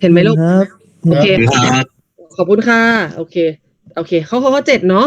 เห็นไหมลูก ครับโอเค ครับขอบคุณค่ะ โอเค โอเคเขาเขาเขาเจ็ดเนาะ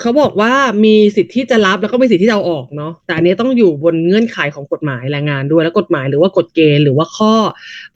เขาบอกว่ามีสิทธิ์ที่จะรับแล้วก็มีสิทธิ์ที่จะเอาออกเนาะ แต่อันนี้ต้องอยู่บนเงื่อนไขของกฎหมายแรงงานด้วย แล้วกฎหมายหรือว่ากฎเกณฑ์หรือว่าข้อ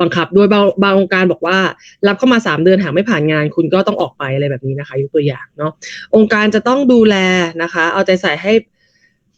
บังคับด้วยบางบางองค์การบอกว่า รับเข้ามาสามเดือนหากไม่ผ่านงาน คุณก็ต้องออกไปอะไรแบบนี้นะคะยกตัวอย่างเนาะ องค์การจะต้องดูแลนะคะ เอาใจใส่ให้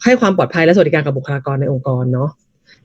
ให้ความปลอดภัยและสวัสดิการกับบุคลากรในองค์กรเนาะ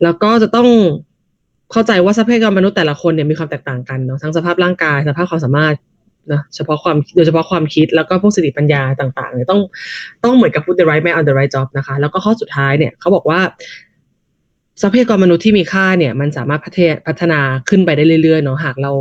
แล้วก็จะต้อง เข้าใจว่าทรัพยากรมนุษย์แต่ละคนเนี่ยมีความแตกต่างกันเนาะทั้งสภาพร่างกายสภาพความสามารถนะเฉพาะความโดยเฉพาะความคิดแล้วก็พวกสติปัญญาต่างๆเนี่ยต้องต้องเหมือนกับ put the right man on the right job นะคะ แล้วก็ข้อสุดท้ายเนี่ยเขาบอกว่าทรัพยากรมนุษย์ที่มีค่าเนี่ยมันสามารถพัฒนาพัฒนาขึ้นไปได้เรื่อยๆเนาะหากเรา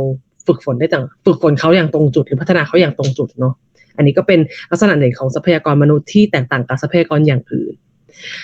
ฝึกฝนได้ต่างฝึกฝนเขาอย่างตรงจุด หรือพัฒนาเขาอย่างตรงจุดเนาะอันนี้ก็เป็นลักษณะเด่นของทรัพยากรมนุษย์ที่แตกต่างกับทรัพยากรอย่างอื่น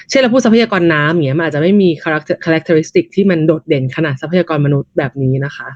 เช่นเราพูดทรัพยากรน้ำอย่างเงี้ยมันอาจจะไม่มี characteristic ที่มันโดดเด่นขนาดทรัพยากรมนุษย์แบบนี้นะคะ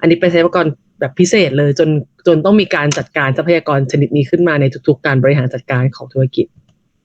อันนี้เป็นทรัพยากรแบบพิเศษเลยจนจนต้องมีการจัดการทรัพยากรชนิดนี้ขึ้นมาในทุกๆ การบริหารจัดการของธุรกิจ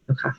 นะคะ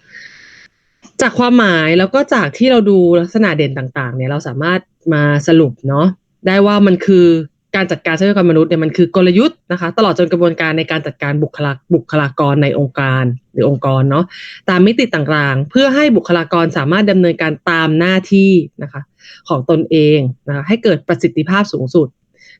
จากความหมายแล้วก็จากที่เราดูลักษณะเด่นต่าง ๆ เนี่ยเราสามารถมาสรุปเนาะได้ว่ามันคือ การจัดการทรัพยากรมนุษย์เนี่ยมันคือกลยุทธ์นะคะ ตลอดจนกระบวนการในการจัดการบุคลาบุคลากรในองค์การหรือองค์กรเนาะตามมิติต่างๆ เพื่อให้บุคลากรสามารถดำเนินการตามหน้าที่นะคะ ของตนเองนะคะให้เกิดประสิทธิภาพสูงสุด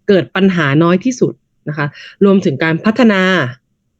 เกิดปัญหาน้อยที่สุดนะคะ รวมถึงการพัฒนา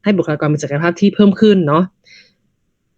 ให้บุคลากรมีศักยภาพที่เพิ่มขึ้นเนาะ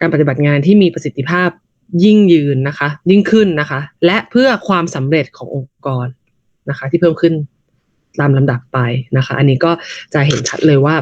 การปฏิบัติงานที่มีประสิทธิภาพยิ่งยืนนะคะ ยิ่งขึ้นนะคะ และเพื่อความสำเร็จขององค์กรนะคะ ที่เพิ่มขึ้น ตามลำดับไปนะคะ อันนี้ก็จะเห็นชัดเลยว่า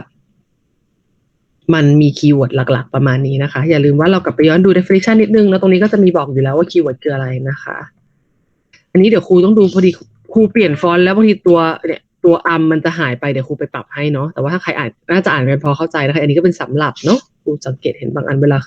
มันมีคีย์เวิร์ดหลัก ๆ ประมาณนี้นะคะ อย่าลืมว่าเรากลับไปย้อนดู definition นิดนึงแล้วตรงนี้ก็จะมีบอกอยู่แล้วว่าคีย์เวิร์ดคืออะไรนะคะ อันนี้เดี๋ยวครูต้องดูพอดีครูเปลี่ยนฟอนต์แล้วบางทีตัวเนี่ยตัวอัมมันจะหายไปเดี๋ยวครูไปปรับให้เนาะแต่ว่าถ้าใครอ่านน่าจะอ่านกันพอเข้าใจนะคะ อันนี้ก็เป็นสำหรับเนาะครูสังเกตเห็นบางอันเวลา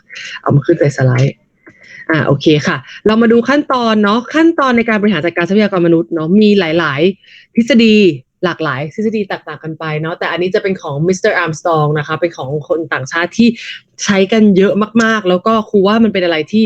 เอามาขึ้นในสไลด์อ่าโอเคค่ะ เรามาดูขั้นตอนเนาะขั้นตอนในการบริหารจัดการทรัพยากรมนุษย์เนาะมีหลาย ๆ ทฤษฎี หลากหลายทฤษฎีแตกต่างกันไปเนาะแต่อันนี้จะเป็นของมิสเตอร์อาร์มสตองนะคะเป็นของคนต่างชาติที่ใช้กันเยอะมากๆ แล้วก็ครูว่ามันเป็นอะไรที่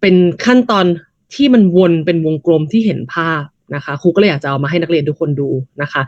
เป็นขั้นตอนที่มันวนเป็นวงกลมที่เห็นภาพนะคะครูก็เลยอยากจะเอามาให้นักเรียนทุกคนดูนะคะ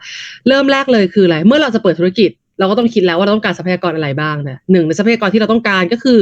เริ่มแรกเลยคืออะไรเมื่อเราจะเปิดธุรกิจ เราก็ต้องคิดแล้วว่าเราต้องการทรัพยากรอะไรบ้างนะหนึ่งในทรัพยากรที่เราต้องการก็คือ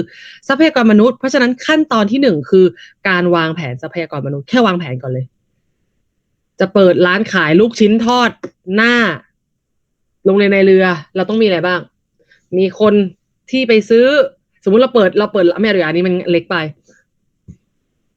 ทรัพยากรมนุษย์เพราะฉะนั้นขั้นตอนที่หนึ่งคือการวางแผนทรัพยากรมนุษย์แค่วางแผนก่อนเลย จะเปิดร้านขายลูกชิ้นทอดหน้าโรงเรียนในเรือ เราต้องมีอะไรบ้าง มีคนที่ไปซื้อ สมมุติเราเปิดเราเปิดไม่เอาดีกว่าอันนี้มันเล็กไป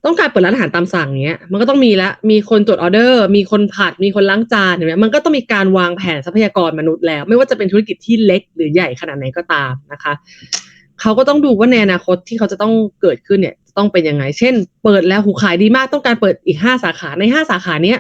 ต้องการเปิดร้านอาหารตามสั่งเนี้ย มันก็ต้องมีละมีคนจดออเดอร์ มีคนผัด มีคนล้างจานเห็นไหมมันก็ต้องมีการวางแผนทรัพยากรมนุษย์แล้ว ไม่ว่าจะเป็นธุรกิจที่เล็กหรือใหญ่ขนาดไหนก็ตามนะคะเขาก็ต้องดูว่าในอนาคตที่เขาจะต้องเกิดขึ้นเนี่ย ต้องเป็นยังไง เช่น เปิดแล้วหูขายดีมากต้องการเปิดอีกห้าสาขาในห้าสาขาเนี้ย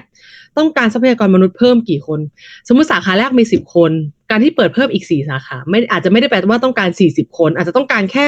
ต้องการทรัพยากรมนุษย์เพิ่มกี่คน สมมติสาขาแรกมีสิบคน การที่เปิดเพิ่มอีกสี่สาขา ไม่อาจจะไม่ได้แปลว่าต้องการสี่สิบคน อาจจะต้องการแค่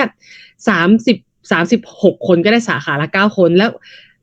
สามสิบสามสิบหกคนก็ได้สาขาละเก้าคนแล้ว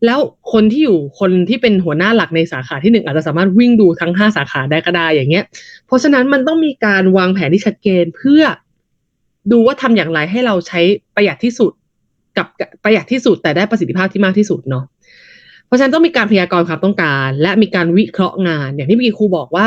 แล้วคนที่อยู่คนที่เป็นหัวหน้าหลักในสาขาที่หนึ่งอาจจะสามารถวิ่งดูทั้งห้าสาขาได้ก็ได้อย่างเงี้ย เพราะฉะนั้นมันต้องมีการวางแผนที่ชัดเจนเพื่อดูว่าทำอย่างไรให้เราใช้ประหยัดที่สุด กับประหยัดที่สุดแต่ได้ประสิทธิภาพที่มากที่สุดเนาะเพราะฉะนั้นต้องมีการพยากรณ์ความต้องการ และมีการวิเคราะห์งาน อย่างที่เมื่อกี้ครูบอกว่า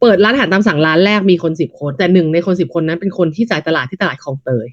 เปิดร้านอาหารตามสั่งร้านแรกมีคนสิบคน แต่หนึ่งในคนสิบคนนั้นเป็นคนที่จ่ายตลาดที่ตลาดคลองเตย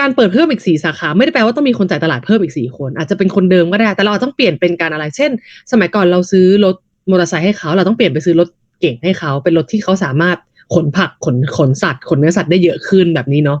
การเปิดเพิ่มอีกสี่สาขาไม่ได้แปลว่าต้องมีคนจ่ายตลาดเพิ่มอีกสี่คน อาจจะเป็นคนเดิมก็ได้ แต่เราต้องเปลี่ยนเป็นการอะไร เช่น สมัยก่อนเราซื้อรถมอเตอร์ไซค์ให้เขา เราต้องเปลี่ยนไปซื้อรถเก่งให้เขา เป็นรถที่เขาสามารถ ขนผักขนขนสัตว์ขนเนื้อสัตว์ได้เยอะขึ้นแบบนี้เนาะ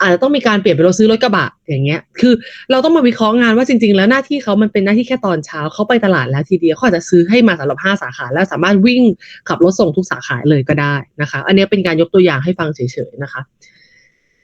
อาจจะต้องมีการเปลี่ยนเป็นรถซื้อรถกระบะอย่างเงี้ย คือเราต้องมาวิเคราะห์งานว่าจริง ๆ แล้วหน้าที่เขามันเป็นหน้าที่แค่ตอนเช้าเขาไปตลาดแล้วทีเดียวเขาอาจจะซื้อให้มาสำหรับห้าสาขา แล้วสามารถวิ่งขับรถส่งทุกสาขาเลยก็ได้นะคะ อันนี้เป็นการยกตัวอย่างให้ฟังเฉยๆนะคะ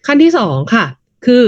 ขั้นที่สองค่ะ คือ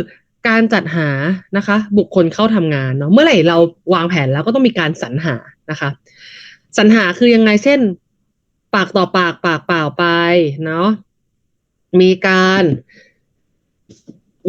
การจัดหานะคะ บุคคลเข้าทำงานเนาะเมื่อไหร่เราวางแผนแล้วก็ต้องมีการสรรหานะคะสรรหาคือยังไงเช่น ปากต่อปากปากเปล่าไปเนาะมีการ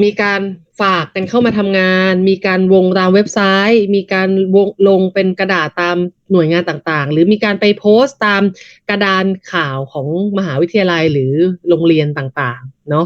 มีการฝากกันเข้ามาทำงาน มีการวงตามเว็บไซต์ มีการวงลงเป็นกระดาษตามหน่วยงานต่างๆ หรือมีการไปโพสต์ตามกระดานข่าวของมหาวิทยาลัยหรือโรงเรียนต่างๆ เนาะ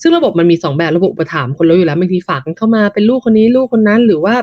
ซึ่งระบบมันมีสองแบบระบบอุปถัมคนเรู้อยู่แล้วบางทีฝากกันเข้ามาเป็นลูกคนนี้ลูกคนนั้นหรือว่า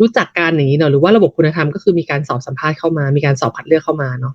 รู้จักกันอย่างนี้เนาะหรือว่าระบบคุณธรรมก็คือมีการสอบสัมภาษณ์เข้ามา มีการสอบคัดเลือกเข้ามาเนาะ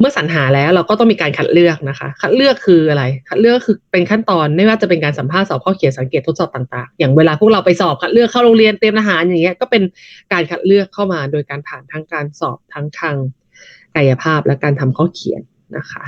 เมื่อสรรหาแล้วเราก็ต้องมีการคัดเลือกนะคะ คัดเลือกคืออะไร คัดเลือกคือเป็นขั้นตอนไม่ว่าจะเป็นการสัมภาษณ์สอบข้อเขียนสังเกตทดสอบต่างๆ อย่างเวลาพวกเราไปสอบคัดเลือกเข้าโรงเรียนเตรียมทหารอย่างเงี้ยก็เป็นการคัดเลือกเข้ามา โดยการผ่านทั้งการสอบทั้งทางกายภาพและการทำข้อเขียนนะคะ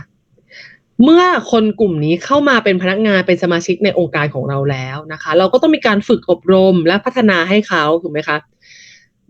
เมื่อคนกลุ่มนี้เข้ามาเป็นพนักงานเป็นสมาชิกในองค์การของเราแล้วนะคะ เราก็ต้องมีการฝึกอบรมและพัฒนาให้เขาถูกไหมคะ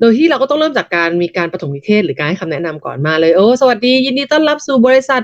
โดยที่เราก็ต้องเริ่มจากการมีการปฐมนิเทศหรือการให้คำแนะนำก่อนมาเลยโอ้สวัสดียินดีต้อนรับสู่บริษัท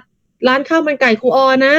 ร้านข้าวมันไก่ครูออนะ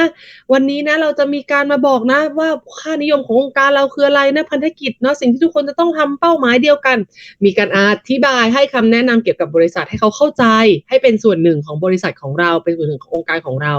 วันนี้นะเราจะมีการมาบอกนะ ว่าค่านิยมขององค์การเราคืออะไรนะพันธกิจเนาะสิ่งที่ทุกคนจะต้องทำเป้าหมายเดียวกัน มีการอธิบายให้คำแนะนำเกี่ยวกับบริษัทให้เขาเข้าใจ ให้เป็นส่วนหนึ่งของบริษัทของเราเป็นส่วนหนึ่งขององค์การของเรา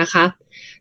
นะคะ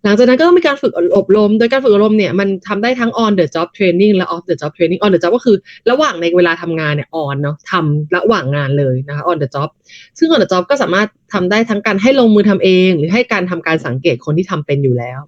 หลังจากนั้นก็ต้องมีการฝึกอบรม โดยการฝึกอบรมเนี่ยมันทำได้ทั้ง on the job training และ off the job training on the job ก็คือระหว่างในเวลาทำงานเนี่ย on เนาะทำระหว่างงานเลยนะคะ on the job ซึ่ง on the job ก็สามารถทำได้ทั้งการให้ลงมือทำเอง หรือให้การทำการสังเกตคนที่ทำเป็นอยู่แล้ว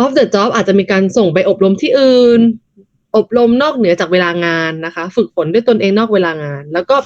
off the job อาจจะมีการส่งไปอบรมที่อื่น อบรมนอกเหนือจากเวลางานนะคะ ฝึกฝนด้วยตนเองนอกเวลางาน แล้วก็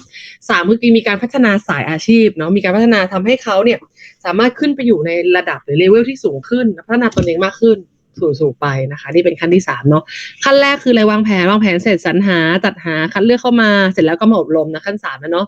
สามคือมีการพัฒนาสายอาชีพเนาะมีการพัฒนาทำให้เขาเนี่ยสามารถขึ้นไปอยู่ในระดับหรือเลเวลที่สูงขึ้น พัฒนาตนเองมากขึ้นสู่สู่ไปนะคะนี่เป็นขั้นที่สามเนาะขั้นแรกคืออะไรวางแผนวางแผนเสร็จสรรหาจัดหาคัดเลือกเข้ามาเสร็จแล้วก็มาอบรมนะขั้นสามนะเนาะ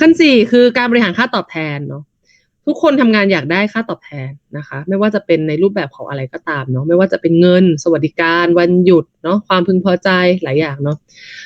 ขั้นสี่คือการบริหารค่าตอบแทนเนาะ ทุกคนทำงานอยากได้ค่าตอบแทนนะคะ ไม่ว่าจะเป็นในรูปแบบของอะไรก็ตามเนาะไม่ว่าจะเป็นเงิน สวัสดิการวันหยุดเนาะความพึงพอใจหลายอย่างเนาะ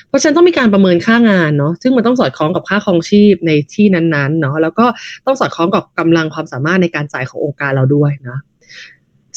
เพราะฉะนั้นต้องมีการประเมินค่างานเนาะซึ่งมันต้องสอดคล้องกับค่าครองชีพในที่นั้นๆเนาะแล้วก็ต้องสอดคล้องกับกำลังความสามารถในการจ่ายขององค์การเราด้วยนะ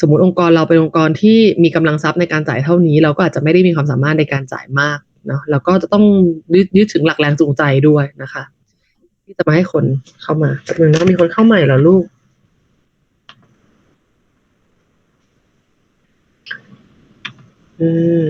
สมมติองค์กรเราเป็นองค์กรที่มีกำลังทรัพย์ในการจ่ายเท่านี้ เราก็อาจจะไม่ได้มีความสามารถในการจ่ายมากเนาะแล้วก็จะต้องยึดถึงหลักแรงจูงใจด้วยนะคะ ที่จะมาให้คนเข้ามาแป๊บนึงนะมีคนเข้าใหม่เหรอลูก อืม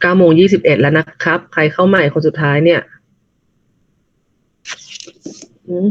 เก้าโมงยี่สิบเอ็ดแล้วนะครับ ใครเข้าใหม่คนสุดท้ายเนี่ยอืม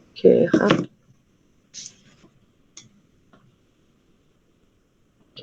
โอเคครับโอเค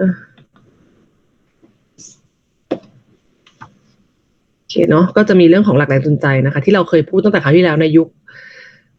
อะ โอ เคเนาะก็จะมีเรื่องของหลักแรงจูงใจนะคะ ที่เราเคยพูดตั้งแต่คราวที่แล้วในยุค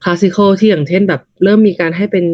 คลาสสิคอลที่อย่างเช่นแบบเริ่มมีการให้เป็น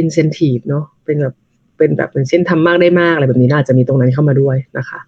incentive เนาะเป็นแบบเป็นแบบเหมือนเช่นทำมากได้มากอะไรแบบนี้อาจจะมีตรงนั้นเข้ามาด้วยนะคะ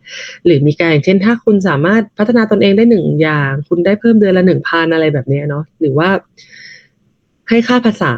หรือมีการอย่างเช่นถ้าคุณสามารถพัฒนาตนเองได้หนึ่งอย่าง คุณได้เพิ่มเดือนละหนึ่งพันอะไรแบบนี้เนาะหรือว่าให้ค่าภาษา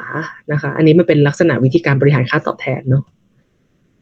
นะคะ อันนี้มันเป็นลักษณะวิธีการบริหารค่าตอบแทนเนาะ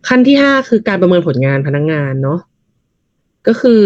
ขั้นที่ห้าคือการประเมินผลงานพนักงงานเนาะ ก็คือ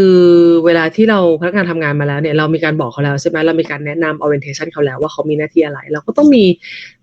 เวลาที่เราพนักงานทำงานมาแล้วเนี่ยเรามีการบอกเขาแล้วใช่ไหมเรามีการแนะนำ orientation เขาแล้วว่าเขามีหน้าที่อะไร เราก็ต้องมี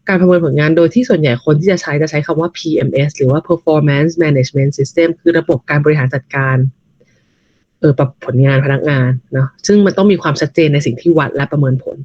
การประเมินผลงานโดยที่ส่วนใหญ่คนที่จะใช้จะใช้คำว่า PMS หรือว่า performance management system คือระบบการบริหารจัดการเออปรับผลงานพนักงานเนาะซึ่งมันต้องมีความชัดเจนในสิ่งที่วัดและประเมินผล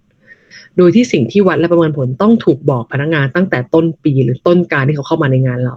โดยที่สิ่งที่วัดและประเมินผลต้องถูกบอกพนักงานตั้งแต่ต้นปีหรือต้นการที่เขาเข้ามาในงานเรา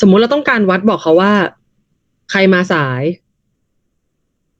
สมมุติเราต้องการวัดบอกเขาว่า ใครมาสาย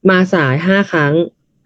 มาสายห้าครั้ง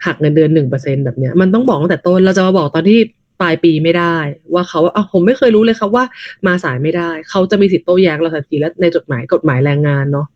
หักเงินเดือนหนึ่งเปอร์เซ็นแบบเนี้ยมันต้องบอกตั้งแต่ต้นเราจะมาบอกตอนที่ปลายปีไม่ได้ ว่าเขาว่าผมไม่เคยรู้เลยครับว่ามาสายไม่ได้ เขาจะมีสิทธิ์โต้แย้งเราทันทีและในจดหมายกฎหมายแรงงานเนาะ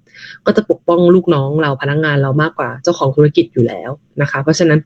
ก็จะปกป้องลูกน้องเราพนักงงานเรามากกว่าเจ้าของธุรกิจอยู่แล้วนะคะ เพราะฉะนั้น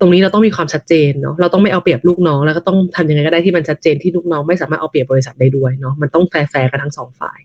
ตรงนี้เราต้องมีความชัดเจนเนาะเราต้องไม่เอาเปรียบลูกน้องแล้วก็ต้องทำยังไงก็ได้ที่มันชัดเจนที่ลูกน้องไม่สามารถเอาเปรียบ บริษัทได้ด้วยเนาะมันต้องแฟร์กันทั้งสองฝ่าย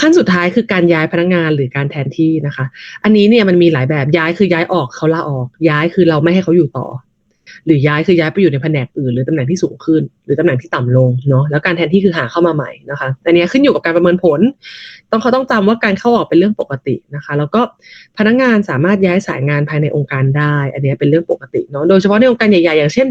ขั้นสุดท้ายคือการย้ายพนักงานหรือการแทนที่นะคะ อันนี้เนี่ยมันมีหลายแบบย้ายคือย้ายออกเขาลาออก ย้ายคือเราไม่ให้เขาอยู่ต่อ หรือย้ายคือย้ายไปอยู่ในแผนกอื่น หรือตำแหน่งที่สูงขึ้น หรือตำแหน่งที่ต่ำลงเนาะแล้วการแทนที่คือหาเข้ามาใหม่นะคะอันนี้ขึ้นอยู่กับการประเมินผล ต้องเขาต้องจำว่าการเข้าออกเป็นเรื่องปกตินะคะ แล้วก็พนักงานสามารถย้ายสายงานภายในองค์การได้ อันนี้เป็นเรื่องปกติเนาะโดยเฉพาะในองค์การใหญ่ๆอย่างเช่น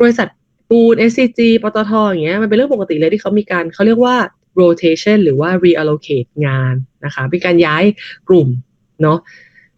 บริษัทปูน SCG ปตทอย่างเงี้ยมันเป็นเรื่องปกติเลยที่เขามีการเขาเรียกว่า rotation หรือว่า reallocate งานนะคะเป็นการย้ายกลุ่มเนาะ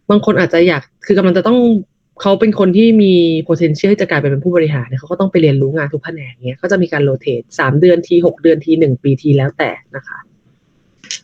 บางคนอาจจะอยากคือกำลังจะต้องเขาเป็นคนที่มี potential จะกลายเป็นผู้บริหารเนี่ยเขาก็ต้องไปเรียนรู้งานทุกแผนกเนี้ยก็จะมีการ rotate สามเดือนทีหกเดือนทีหนึ่งปีทีแล้วแต่นะคะ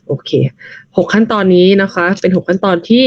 โอเคหกขั้นตอนนี้นะคะ เป็นหกขั้นตอนที่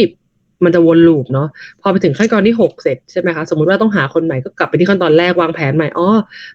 มันจะวนลูปเนาะพอไปถึงขั้นตอนที่หกเสร็จใช่ไหมคะสมมติว่าต้องหาคนใหม่ก็กลับไปที่ขั้นตอนแรกวางแผนใหม่อ๋อ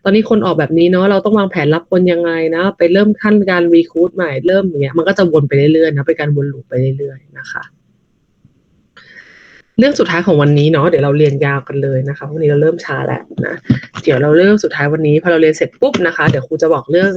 ตอนนี้คนออกแบบนี้เนาะเราต้องวางแผนรับคนยังไงนะ ไปเริ่มขั้นการรีคูดใหม่เริ่มอย่างเงี้ยมันก็จะวนไปเรื่อยๆนะเป็นการวนลูปไปเรื่อยๆนะคะ เรื่องสุดท้ายของวันนี้เนาะเดี๋ยวเราเรียนยาวกันเลยนะคะวันนี้เราเริ่มช้าแล้วนะเดี๋ยวเราเริ่มสุดท้ายวันนี้พอเราเรียนเสร็จปุ๊บนะคะ เดี๋ยวครูจะบอกเรื่อง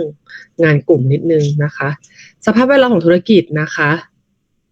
งานกลุ่มนิดนึงนะคะ สภาพแวดล้อมของธุรกิจนะคะ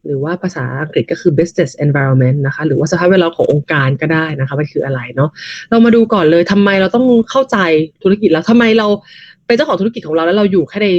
หรือว่าภาษาอังกฤษก็คือ business environment นะคะ หรือว่าสภาพแวดล้อมขององค์การก็ได้นะคะมันคืออะไรเนาะเรามาดูก่อนเลยทำไมเราต้องเข้าใจธุรกิจแล้วทำไมเราเป็นเจ้าของธุรกิจของเราแล้วเราอยู่แค่ใน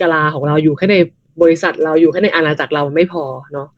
กลาของเราอยู่แค่ในบริษัทเราอยู่แค่ในอาณาจักรเราไม่พอเนาะ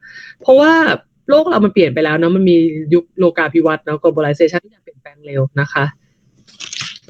เพราะว่าโลกเรามันเปลี่ยนไปแล้วเนาะมันมียุคโลกาภิวัตน์เนาะ globalization ที่เปลี่ยนแปลงเร็วนะคะ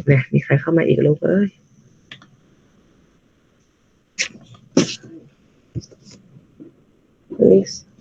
เนี่ยมีใครเข้ามาอีกลูกเอ้ย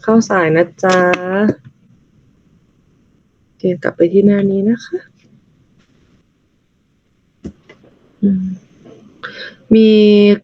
เข้าสายนะจ๊ะเดี๋ยวกลับไปที่หน้านี้นะคะมี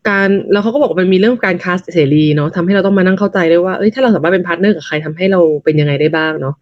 การแล้วเขาก็บอกว่ามันมีเรื่องการค้าเสรีเนาะทำให้เราต้องมานั่งเข้าใจด้วยว่าเอ้ยถ้าเราสามารถเป็นพาร์ทเนอร์กับใครทำให้เราเป็นยังไงได้บ้างเนาะ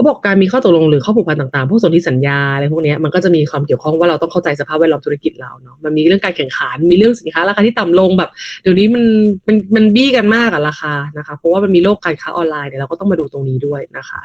เขาบอกการมีข้อตกลงหรือข้อผูกพันต่างๆ พวกสนธิสัญญาอะไรพวกนี้มันก็จะมีความเกี่ยวข้องว่าเราต้องเข้าใจสภาพแวดล้อมธุรกิจเราเนาะมันมีเรื่องการแข่งขันมีเรื่องสินค้าราคาที่ต่ำลงแบบ เดี๋ยวนี้มันมันมันบี้กันมากอะราคานะคะเพราะว่ามันมีโลกการค้าออนไลน์เดี๋ยวเราก็ต้องมาดูตรงนี้ด้วยนะคะ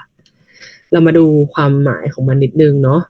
เรามาดูความหมายของมันนิดนึงเนาะ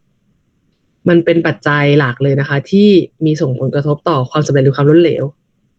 มันเป็นปัจจัยหลักเลยนะคะ ที่มีส่งผลกระทบต่อความสำเร็จหรือความล้มเหลว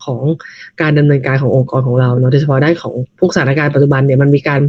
ของการดำเนินการขององค์กรของเราเนาะโดยเฉพาะด้านของพวกสถานการณ์ปัจจุบันเนี่ยมันมีการ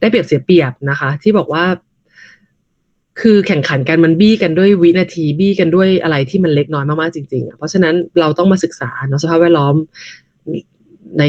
ได้เปรียบเสียเปรียบนะคะ ที่บอกว่า คือแข่งขันกันมันบี้กันด้วยวินาทีบี้กันด้วยอะไรที่มันเล็กน้อยมากๆจริงๆเพราะฉะนั้นเราต้องมาศึกษาเนาะสภาพแวดล้อมใน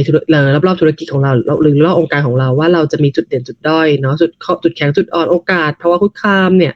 รอบๆธุรกิจของเราหรือรอบองค์การของเราว่าเราจะมีจุดเด่นจุดด้อยเนาะจุดจุดแข็งจุดอ่อนโอกาสภาวะคุกคามเนี่ย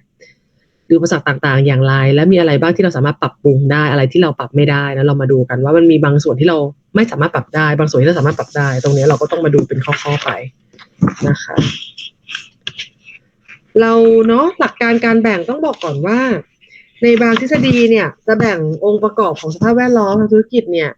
หรือภาษาต่างๆ อย่างไร และมีอะไรบ้างที่เราสามารถปรับปรุงได้อะไรที่เราปรับไม่ได้นะเรามาดูกันว่ามันมีบางส่วนที่เราไม่สามารถปรับได้ บางส่วนที่เราสามารถปรับได้ ตรงนี้เราก็ต้องมาดูเป็นข้อๆไป นะคะ เราเนาะหลักการการแบ่งต้องบอกก่อนว่า ในบางทฤษฎีเนี่ย จะแบ่งองค์ประกอบของสภาพแวดล้อมทางธุรกิจเนี่ย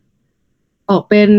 ออกเป็น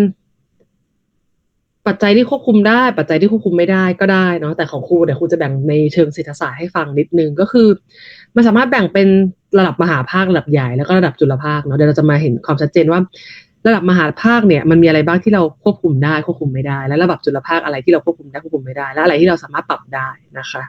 ปัจจัยที่ควบคุมได้ ปัจจัยที่ควบคุมไม่ได้ก็ได้เนาะแต่ของครูเดี๋ยวครูจะแบ่งในเชิงเศรษฐศาสตร์ให้ฟังนิดนึงก็คือ มันสามารถแบ่งเป็นระดับมหาภาคระดับใหญ่แล้วก็ระดับจุลภาคเนาะเดี๋ยวเราจะมาเห็นความชัดเจนว่า ระดับมหาภาคเนี่ยมันมีอะไรบ้างที่เราควบคุมได้ควบคุมไม่ได้ และระดับจุลภาคอะไรที่เราควบคุมได้ควบคุมไม่ได้ และอะไรที่เราสามารถปรับได้นะคะ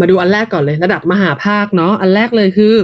มาดูอันแรกก่อนเลย ระดับมหาภาคเนาะอันแรกเลยคือ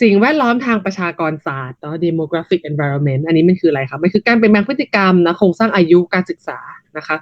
สิ่งแวดล้อมทางประชากรศาสตร์เนาะ demographic environment อันนี้มันคืออะไรครับมันคือการเปลี่ยนแปลงพฤติกรรมนะโครงสร้างอายุการศึกษานะคะ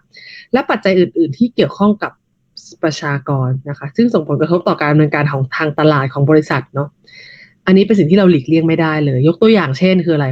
และปัจจัยอื่น ๆ ที่เกี่ยวข้องกับประชากรนะคะ ซึ่งส่งผลกระทบต่อการดำเนินการของทางตลาดของบริษัทเนาะ อันนี้เป็นสิ่งที่เราหลีกเลี่ยงไม่ได้เลย ยกตัวอย่างเช่นคืออะไร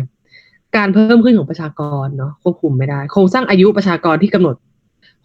การเพิ่มขึ้นของประชากรเนาะควบคุมไม่ได้ โครงสร้างอายุประชากรที่กำหนด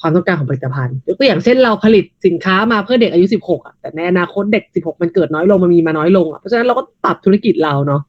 ความต้องการของผลิตภัณฑ์ยกตัวอย่างเช่นเราผลิตสินค้ามาเพื่อเด็กอายุ 16อะแต่ในอนาคตเด็ก 16 มันเกิดน้อยลงมันมีมาน้อยลงอะเพราะฉะนั้นเราก็ปรับธุรกิจเราเนาะ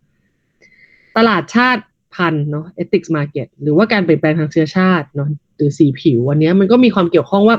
ตลาดชาติพันธุ์เนาะ ethics market หรือว่าการเปลี่ยนแปลงทางเชื้อชาติเนาะหรือสีผิววันนี้มันก็มีความเกี่ยวข้องว่า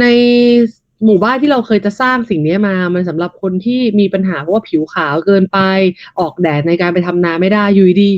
ใน หมู่บ้านที่เราเคยจะสร้างสิ่งนี้มา มันสำหรับคนที่มีปัญหาเพราะว่าผิวขาวเกินไป ออกแดดในการไปทำนาไม่ได้อยู่ดี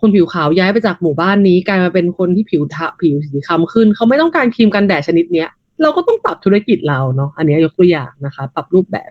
คนผิวขาวย้ายไปจากหมู่บ้านนี้กลายมาเป็นคนที่ผิวทะผิวสีคล้ำขึ้น เขาไม่ต้องการครีมกันแดดชนิดเนี้ย เราก็ต้องปรับธุรกิจเราเนาะ อันนี้ยกตัวอย่างนะคะ ปรับรูปแบบ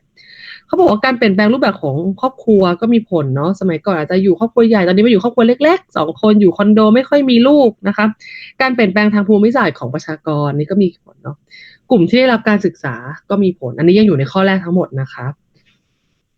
เขาบอกว่าการเปลี่ยนแปลงรูปแบบของครอบครัวก็มีผลเนาะ สมัยก่อนอาจจะอยู่ครอบครัวใหญ่ ตอนนี้มาอยู่ครอบครัวเล็กๆสองคนอยู่คอนโดไม่ค่อยมีลูกนะคะ การเปลี่ยนแปลงทางภูมิศาสตร์ของประชากรนี่ก็มีผลเนาะ กลุ่มที่ได้รับการศึกษาก็มีผล อันนี้ยังอยู่ในข้อแรกทั้งหมดนะคะ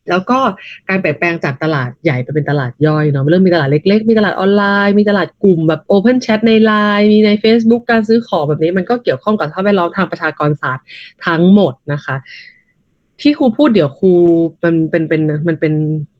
แล้วก็การเปลี่ยนแปลงจากตลาดใหญ่ไปเป็นตลาดย่อยเนาะเริ่มมีตลาดเล็กๆ มีตลาดออนไลน์ มีตลาดกลุ่มแบบโอเพนแชทในไลน์มีใน Facebook การซื้อของแบบนี้ มันก็เกี่ยวข้องกับสภาพแวดล้อมทางประชากรศาสตร์ทั้งหมดนะคะ ที่ครูพูดเดี๋ยวครูมันเป็นเป็นมันเป็น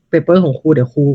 เปเปอร์ของครูเดี๋ยวครู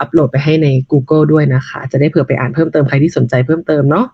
อัปโหลดไปให้ใน Google ด้วยนะคะ จะได้เผื่อไปอ่านเพิ่มเติมใครที่สนใจเพิ่มเติมเนาะ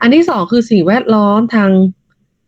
อันที่สองคือสิ่งแวดล้อมทาง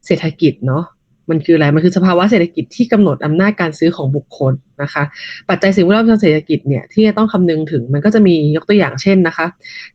เศรษฐกิจเนาะมันคืออะไรมันคือสภาวะเศรษฐกิจที่กำหนดอำนาจการซื้อของบุคคลนะคะ ปัจจัยสิ่งแวดล้อมทางเศรษฐกิจเนี่ยที่จะต้องคำนึงถึงมันก็จะมียกตัวอย่างเช่นนะคะ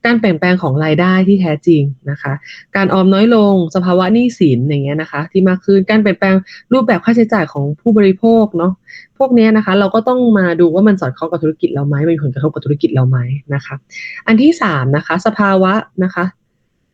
การเปลี่ยนแปลงของรายได้ที่แท้จริงนะคะ การออมน้อยลงสภาวะหนี้สินอย่างเงี้ยนะคะ ที่มากขึ้นการเปลี่ยนแปลงรูปแบบค่าใช้จ่ายของผู้บริโภคเนาะพวกนี้นะคะ เราก็ต้องมาดูว่ามันสอดคล้องกับธุรกิจเราไหมมีผลกระทบกับธุรกิจเราไหมนะคะ อันที่สามนะคะสภาวะนะคะ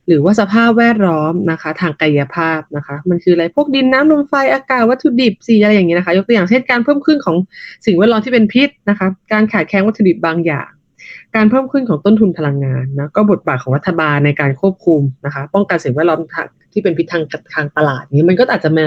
หรือว่าสภาพแวดล้อมนะคะ ทางกายภาพนะคะ มันคืออะไรพวกดินน้ำลมไฟอากาศวัตถุดิบสีอะไรอย่างเงี้ยนะคะ ยกตัวอย่างเช่นการเพิ่มขึ้นของสิ่งแวดล้อมที่เป็นพิษนะคะ การขาดแคลนวัตถุดิบบางอย่าง การเพิ่มขึ้นของต้นทุนพลังงานนะก็บทบาทของรัฐบาลในการควบคุมนะคะ ป้องกันสิ่งแวดล้อมที่เป็นพิษทางทางตลาดนี้มันก็อาจจะมา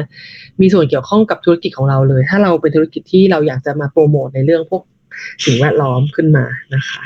มีส่วนเกี่ยวข้องกับธุรกิจของเราเลย ถ้าเราเป็นธุรกิจที่เราอยากจะมาโปรโมทในเรื่องพวกสิ่งแวดล้อมขึ้นมานะคะ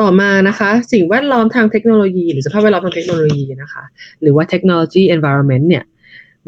ต่อมานะคะ สิ่งแวดล้อมทางเทคโนโลยี หรือสภาพแวดล้อมทางเทคโนโลยีนะคะ หรือว่า technology environment เนี่ย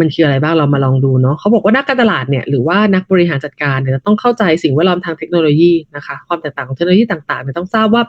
มันคืออะไรบ้างเรามาลองดูเนาะเขาบอกว่านักการตลาดเนี่ยหรือว่านักบริหารจัดการเนี่ยต้องเข้าใจสิ่งแวดล้อมทางเทคโนโลยีนะคะความแตกต่างของเทคโนโลยีต่างๆเนี่ยต้องทราบว่า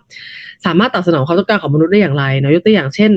สามารถตอบสนองความต้องการของมนุษย์ได้อย่างไรเนาะยกตัวอย่างเช่น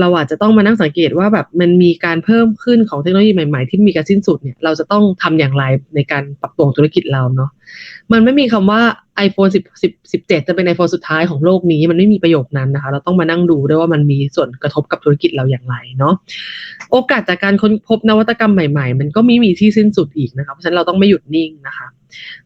เราอาจจะต้องมานั่งสังเกตว่าแบบมันมีการเพิ่มขึ้นของเทคโนโลยีใหม่ๆ ที่มีการสิ้นสุดเนี่ยเราจะต้องทำอย่างไรในการปรับตัวธุรกิจเราเนาะมันไม่มีคำว่า iPhone 10 10 17 จะเป็น iPhone สุดท้ายของโลกนี้ มันไม่มีประโยคนั้นนะคะ เราต้องมานั่งดูด้วยว่ามันมีส่วนกระทบกับธุรกิจเราอย่างไรเนาะโอกาสจากการค้นพบนวัตกรรมใหม่ๆ มันก็มีมีที่สิ้นสุดอีกนะคะเพราะฉะนั้นเราต้องไม่หยุดนิ่งนะคะ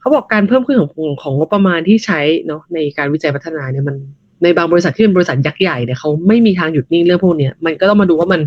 เขาบอกการเพิ่มขึ้นของของงบประมาณที่ใช้เนาะในการวิจัยพัฒนาเนี่ยมันในบางบริษัทที่เป็นบริษัทยักษ์ใหญ่เนี่ยเขาไม่มีทางหยุดนิ่งเรื่องพวกนี้มันก็ต้องมาดูว่ามัน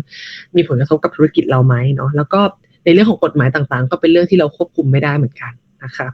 มีผลกระทบกับธุรกิจเราไหมเนาะแล้วก็ในเรื่องของกฎหมายต่างๆ ก็เป็นเรื่องที่เราควบคุมไม่ได้เหมือนกันนะคะ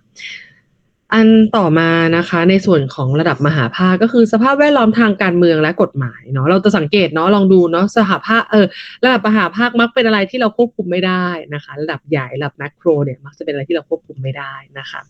อันต่อมานะคะ ในส่วนของระดับมหาภาคก็คือสภาพแวดล้อมทางการเมืองและกฎหมายเนาะเราจะสังเกตเนาะลองดูเนาะสหภาพเออระดับมหาภาคมักเป็นอะไรที่เราควบคุมไม่ได้นะคะ ระดับใหญ่ระดับแมกโครเนี่ยมักจะเป็นอะไรที่เราควบคุมไม่ได้นะคะ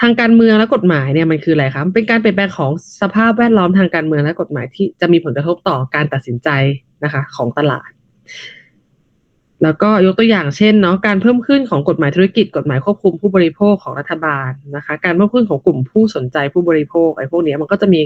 ทางการเมืองและกฎหมายเนี่ยมันคืออะไรคะเป็นการเปลี่ยนแปลงของสภาพแวดล้อมทางการเมืองและกฎหมายที่จะมีผลกระทบต่อการตัดสินใจนะคะ ของตลาด แล้วก็ยกตัวอย่างเช่นเนาะการเพิ่มขึ้นของกฎหมายธุรกิจ กฎหมายควบคุมผู้บริโภคของรัฐบาลนะคะ การเพิ่มขึ้นของกลุ่มผู้สนใจผู้บริโภคไอ้พวกนี้มันก็จะมี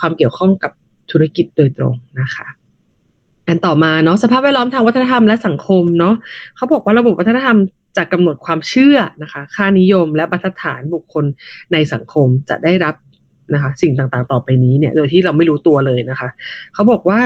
ความเกี่ยวข้องกับธุรกิจโดยตรงนะคะอันต่อมาเนาะสภาพแวดล้อมทางวัฒนธรรมและสังคมเนาะเขาบอกว่าระบบวัฒนธรรมจะกำหนดความเชื่อนะคะ ค่านิยมและบรรทัดฐานบุคคลในสังคมจะได้รับ นะคะ สิ่งต่างๆ ต่อไปนี้เนี่ย โดยที่เราไม่รู้ตัวเลยนะคะเขาบอกว่า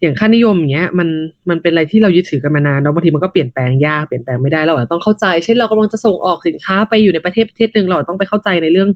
อย่างค่านิยมอย่างเงี้ยมันมันเป็นอะไรที่เรายึดถือกันมานานแล้วบางทีมันก็เปลี่ยนแปลงยากเปลี่ยนแปลงไม่ได้เราต้องเข้าใจ เช่นเรากำลังจะส่งออกสินค้าไปอยู่ในประเทศประเทศหนึ่งเราต้องไปเข้าใจในเรื่อง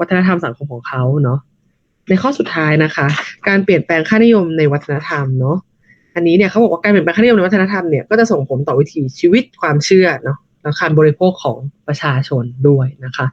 วัฒนธรรมสังคมของเขาเนาะในข้อสุดท้ายนะคะ การเปลี่ยนแปลงค่านิยมในวัฒนธรรมเนาะอันนี้เนี่ยเขาบอกว่าการเปลี่ยนแปลงค่านิยมในวัฒนธรรมเนี่ยก็จะส่งผลต่อวิถีชีวิตความเชื่อเนาะ การบริโภคของประชาชนด้วยนะคะ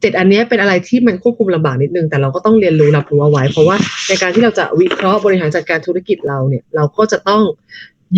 เจ็ดอันนี้เป็นอะไรที่มันควบคุมลำบากนิดนึง แต่เราก็ต้องเรียนรู้รับรู้เอาไว้ เพราะว่าในการที่เราจะวิเคราะห์บริหารจัดการธุรกิจเราเนี่ยเราก็จะต้อง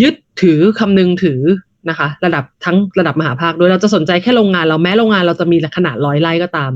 ยึดถือคำนึงถือนะคะ ระดับทั้งระดับมหาภาคโดยเราจะสนใจแค่โรงงานเราแม้โรงงานเราจะมีขนาดร้อยไร่ก็ตาม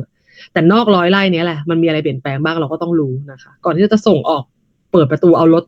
แต่นอกร้อยไร่นี้แหละมันมีอะไรเปลี่ยนแปลงบ้างเราก็ต้องรู้นะคะ ก่อนที่จะส่งออกเปิดประตูเอารถ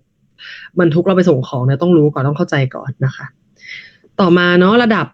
บรรทุกเราไปส่งของเนี่ยต้องรู้ก่อนต้องเข้าใจก่อนนะคะ ต่อมาเนาะระดับ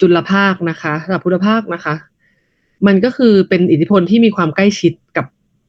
จุลภาคนะคะระดับพุทธภาคนะคะ มันก็คือเป็นอิทธิพลที่มีความใกล้ชิดกับ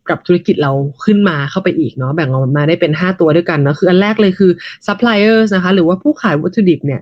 กับธุรกิจเราขึ้นมาเข้าไปอีกเนาะแบ่งออกมาได้เป็นห้าตัวด้วยกันเนาะคืออันแรกเลยคือซัพพลายเออร์นะคะ หรือว่าผู้ขายวัตถุดิบเนี่ย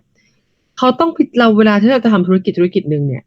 เขาต้องเราเวลาที่เราจะทำธุรกิจธุรกิจหนึ่งเนี่ย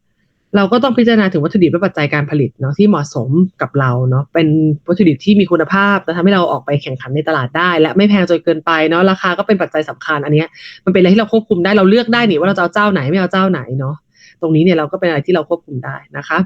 เราก็ต้องพิจารณาถึงวัตถุดิบและปัจจัยการผลิตเนาะที่เหมาะสมกับเราเนาะเป็นวัตถุดิบที่มีคุณภาพจะทำให้เราออกไปแข่งขันในตลาดได้ และไม่แพงจนเกินไปเนาะราคาก็เป็นปัจจัยสำคัญอันนี้มันเป็นอะไรที่เราควบคุมได้เราเลือกได้นี่ว่าเราจะเอาเจ้าไหนไม่เอาเจ้าไหนเนาะตรงนี้เนี่ยเราก็เป็นอะไรที่เราควบคุมได้นะคะ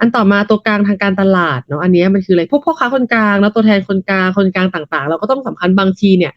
อันต่อมาตัวกลางทางการตลาดเนาะอันนี้มันคืออะไรพวกพ่อค้าคนกลางแล้วตัวแทนคนกลางคนกลางต่างๆ เราก็ต้องสำคัญบางทีเนี่ย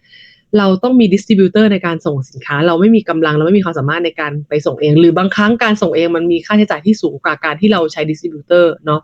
เราต้องมีดิสติบิวเตอร์ในการส่งสินค้า เราไม่มีกำลังเราไม่มีความสามารถในการไปส่งเอง หรือบางครั้งการส่งเองมันมีค่าใช้จ่ายที่สูงกว่าการที่เราใช้ดิสติบิวเตอร์เนาะ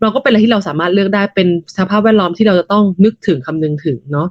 เราก็เป็นอะไรที่เราสามารถเลือกได้เป็นสภาพแวดล้อมที่เราจะต้องนึกถึงคำนึงถึงเนาะ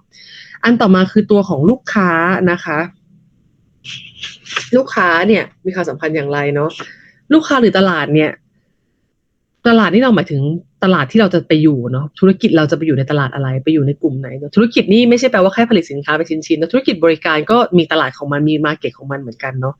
อันต่อมาคือตัวของลูกค้านะคะ ลูกค้าเนี่ย มีความสำคัญอย่างไรเนาะลูกค้าหรือตลาดเนี่ย ตลาดที่เราหมายถึงตลาดที่เราจะไปอยู่เนาะธุรกิจเราจะไปอยู่ในตลาดอะไรไปอยู่ในกลุ่มไหน ธุรกิจนี่ไม่ใช่แปลว่าแค่ผลิตสินค้าไปชิ้นๆนะธุรกิจบริการก็มีตลาดของมันมีมาร์เก็ตของมันเหมือนกันเนาะ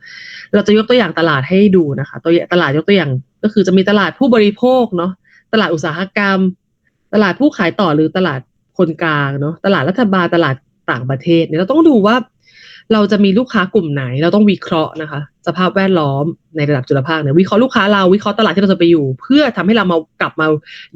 เราจะยกตัวอย่างตลาดให้ดูนะคะ ตัวตลาดยกตัวอย่างก็คือจะมีตลาดผู้บริโภคเนาะตลาดอุตสาหกรรม ตลาดผู้ขายต่อหรือตลาดคนกลางเนาะตลาดรัฐบาลตลาดต่างประเทศเนี่ยเราต้องดูว่า เราจะมีลูกค้ากลุ่มไหน เราต้องวิเคราะห์นะคะ สภาพแวดล้อมในระดับจุลภาคเนี่ยวิเคราะห์ลูกค้าเราวิเคราะห์ตลาดที่เราจะไปอยู่ เพื่อทำให้เรามากลับมา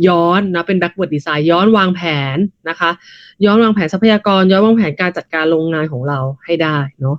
ย้อนนะเป็น backward design ย้อนวางแผนนะคะ ย้อนวางแผนทรัพยากร ย้อนวางแผนการจัดการโรงงานของเราให้ได้เนาะ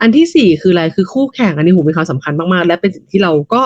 อันที่สี่คืออะไรคือคู่แข่งอันนี้หูเป็นความสำคัญมากๆ และเป็นสิ่งที่เราก็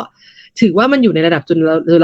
ถือว่ามันอยู่ในระดับจุ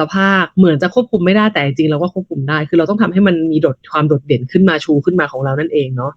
ลภาค เหมือนจะควบคุมไม่ได้แต่จริงเราก็ควบคุมได้ คือเราต้องทำให้มันมีโดดความโดดเด่นขึ้นมาชูขึ้นมาของเรานั่นเองเนาะ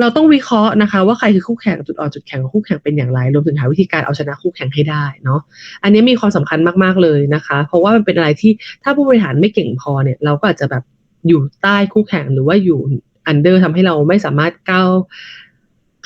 เราต้องวิเคราะห์นะคะ ว่าใครคือคู่แข่งจุดอ่อนจุดแข็งของคู่แข่งเป็นอย่างไร รวมถึงหาวิธีการเอาชนะคู่แข่งให้ได้เนาะอันนี้มีความสำคัญมากๆเลยนะคะ เพราะว่ามันเป็นอะไรที่ถ้าผู้บริหารไม่เก่งพอเนี่ย เราก็อาจจะแบบอยู่ใต้คู่แข่งหรือว่าอยู่อันเดอร์ทำให้เราไม่สามารถก้าว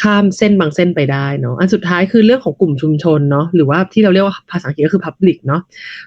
ข้ามเส้นบางเส้นไปได้เนาะอันสุดท้ายคือเรื่องของกลุ่มชุมชนเนาะหรือว่าที่เราเรียกว่าภาษาอังกฤษก็คือ Public เนาะ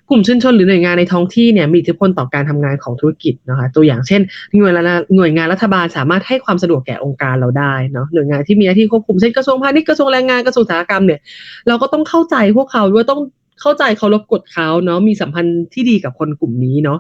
กลุ่มชุมชนหรือหน่วยงานในท้องที่เนี่ยมีอิทธิพลต่อการทำงานของธุรกิจนะคะตัวอย่างเช่นหน่วยละหน่วยงานรัฐบาลสามารถให้ความสะดวกแก่องค์การเราได้เนาะหน่วยงานที่มีหน้าที่ควบคุมเช่นกระทรวงพาณิชย์กระทรวงแรงงานกระทรวงอุตสาหกรรมเนี่ยเราก็ต้องเข้าใจพวกเขาด้วยต้อง เข้าใจเคารพกฎเขาเนาะมีสัมพันธ์ที่ดีกับคนกลุ่มนี้เนาะ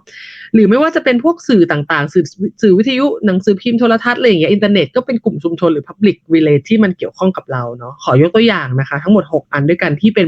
หรือไม่ว่าจะเป็นพวกสื่อต่างๆ สื่อสื่อวิทยุหนังสือพิมพ์โทรทัศน์อะไรอย่างเงี้ยอินเทอร์เน็ตก็เป็นกลุ่มชุมชนหรือ Public Relate ที่มันเกี่ยวข้องกับเราเนาะขอยกตัวอย่างนะคะ ทั้งหมด 6 อันด้วยกันที่เป็น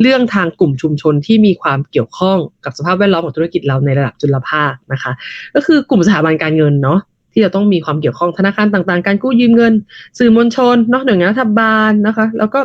เรื่องทางกลุ่มชุมชนที่มีความเกี่ยวข้องกับสภาพแวดล้อมของธุรกิจเราในระดับจุลภาคนะคะ ก็คือกลุ่มสถาบันการเงินเนาะ ที่จะต้องมีความเกี่ยวข้องธนาคารต่างๆ การกู้ยืมเงิน สื่อมวลชนเนาะหน่วยงานรัฐบาลนะคะ แล้วก็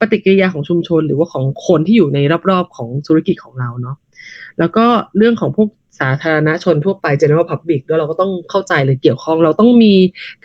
ปฏิกิริยาของชุมชนหรือว่าของคนที่อยู่ในรอบๆของธุรกิจของเราเนาะแล้วก็เรื่องของพวกสาธารณชนทั่วไป general public ด้วยเราก็ต้องเข้าใจเลยเกี่ยวข้อง เราต้องมี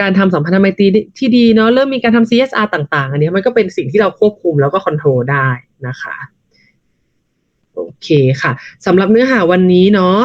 การทำสัมพันธไมตรีที่ดีเนาะเริ่มมีการทำ CSR ต่าง ๆ อันนี้มันก็เป็นสิ่งที่เราควบคุมแล้วก็คอนโทรลได้นะคะ โอเคค่ะสำหรับเนื้อหาวันนี้เนาะ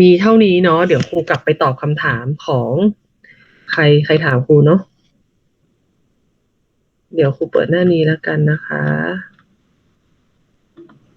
มีเท่านี้เนาะเดี๋ยวครูกลับไปตอบคำถามของใครใครถามครูเนาะเดี๋ยวครูเปิดหน้านี้แล้วกันนะคะ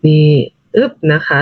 นี่อึ๊บนะคะ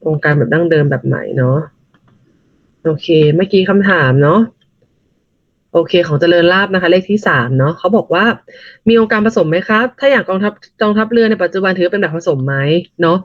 โครงการแบบดั้งเดิมแบบใหม่เนาะโอเค เมื่อกี้คำถามเนาะ โอเค ของเจริญลาบนะคะ เลขที่สามเนาะเขาบอกว่า มีองค์การผสมไหมครับ ถ้าอย่างกองทัพกองทัพเรือในปัจจุบันถือเป็นแบบผสมไหมเนาะ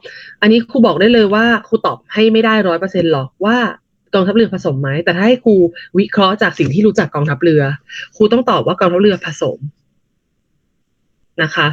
อันนี้ครูบอกได้เลยว่าครูตอบให้ไม่ได้ร้อยเปอร์เซ็นต์หรอกว่ากองทัพเรือผสมไหมแต่ถ้าให้ครูวิเคราะห์จากสิ่งที่รู้จักกองทัพเรือครูต้องตอบว่ากองทัพเรือผสมนะคะ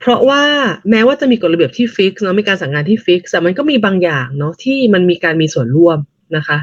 เพราะว่าแม้ว่าจะมีกฎระเบียบที่ฟิกเนาะมีการสั่งงานที่ฟิกแต่มันก็มีบางอย่างเนาะที่มันมีการมีส่วนร่วมนะคะ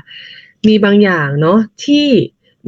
มีบางอย่างเนาะที่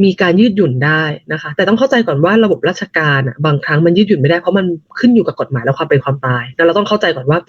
มีการยืดหยุ่นได้นะคะ แต่ต้องเข้าใจก่อนว่าระบบราชการอะบางครั้งมันยืดหยุ่นไม่ได้เพราะมันขึ้นอยู่กับกฎหมายและความเป็นความตายแล้วเราต้องเข้าใจก่อนว่า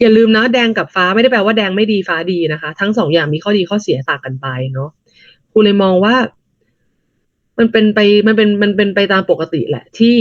อย่าลืมนะแดงกับฟ้าไม่ได้แปลว่าแดงไม่ดีฟ้าดีนะคะ ทั้งสองอย่างมีข้อดีข้อเสียต่างกันไปเนาะครูเลยมองว่า มันเป็นไปมันเป็นมันเป็นไปตามปกติแหละที่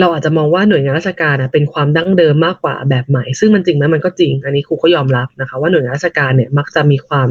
เราอาจจะมองว่าหน่วยงานราชการเป็นความดั้งเดิมมากกว่าแบบใหม่ ซึ่งมันจริงไหมมันก็จริง อันนี้ครูก็ยอมรับนะคะว่าหน่วยงานราชการเนี่ยมักจะมีความ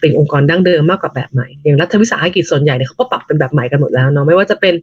เป็นองค์กรดั้งเดิมมากกว่าแบบใหม่ อย่างรัฐวิสาหกิจส่วนใหญ่เนี่ยเขาก็ปรับเป็นแบบใหม่กันหมดแล้วเนาะไม่ว่าจะเป็น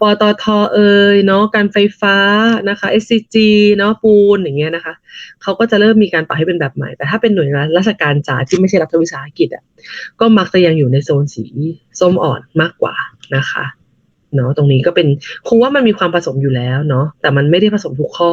ปตทเอ่ยเนาะการไฟฟ้านะคะ SCG เนาะปูนอย่างเงี้ยนะคะเขาก็จะเริ่มมีการปรับให้เป็นแบบใหม่ แต่ถ้าเป็นหน่วยงานราชการจ๋าที่ไม่ใช่รัฐวิสาหกิจอะก็มักจะยังอยู่ในโซนสีส้มอ่อนมากกว่านะคะ เนาะตรงนี้ก็เป็นครูว่ามันมีความผสมอยู่แล้วเนาะแต่มันไม่ได้ผสมทุกข้อ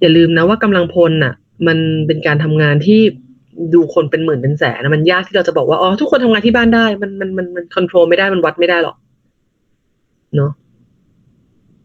อย่าลืมนะว่ากำลังพลน่ะ มันเป็นการทำงานที่ดูคนเป็นหมื่นเป็นแสนนะมันยากที่เราจะบอกว่าอ๋อทุกคนทำงานที่บ้านได้ มันมันมันมันคอนโทรลไม่ได้มันวัดไม่ได้หรอกเนาะ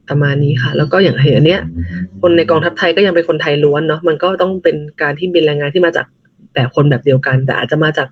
ประมาณนี้ค่ะ แล้วก็อย่างเห็นอันเนี้ย คนในกองทัพไทยก็ยังเป็นคนไทยล้วนเนาะมันก็ต้องเป็นการที่เป็นแรงงานที่มาจากแบบคนแบบเดียวกัน แต่อาจจะมาจาก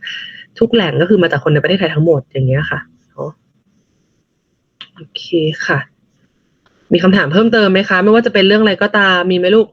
ทุกแหล่งก็คือมาจากคนในประเทศไทยทั้งหมดอย่างเงี้ยค่ะ โอเคค่ะ มีคำถามเพิ่มเติมไหมคะ ไม่ว่าจะเป็นเรื่องอะไรก็ตามมีไหมลูก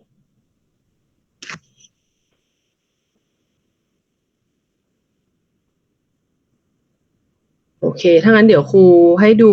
โอเค ถ้างั้นเดี๋ยวครูให้ดู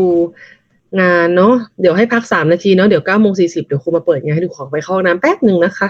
งานเนาะเดี๋ยวให้พักสามนาทีเนาะเดี๋ยวเก้าโมงสี่สิบเดี๋ยวครูมาเปิดงานให้ดูขอไปเข้าน้ำแป๊บหนึ่งนะคะ